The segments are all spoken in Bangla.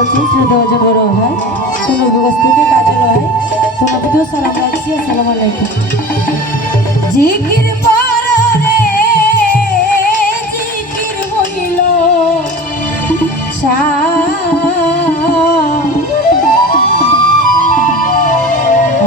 আছে শ্রদ্ধা অর্জন বড় হয়। সুন্দরবগজ থেকে কাজল হয় প্রতিও সালাম রাখছি, আসসালামু আলাইকুম। জিকির পরে হইল।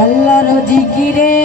আল্লাহর জিকিরে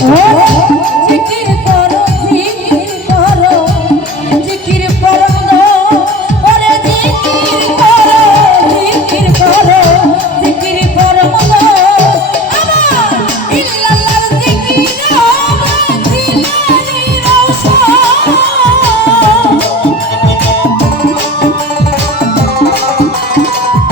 Oh,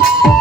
you.